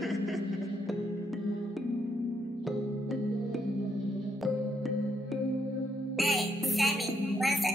Hey, Sammy, where's the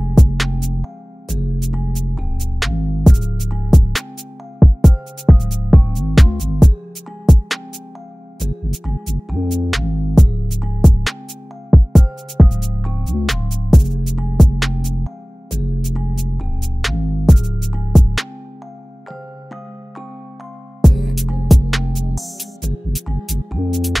808?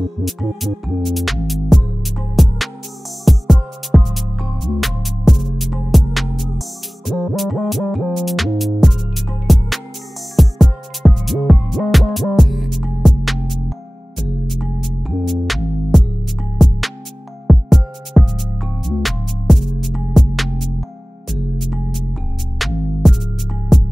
Thank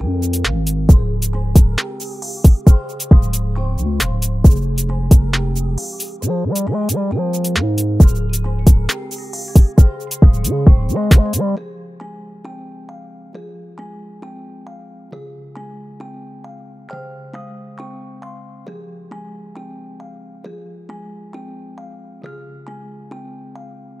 あ。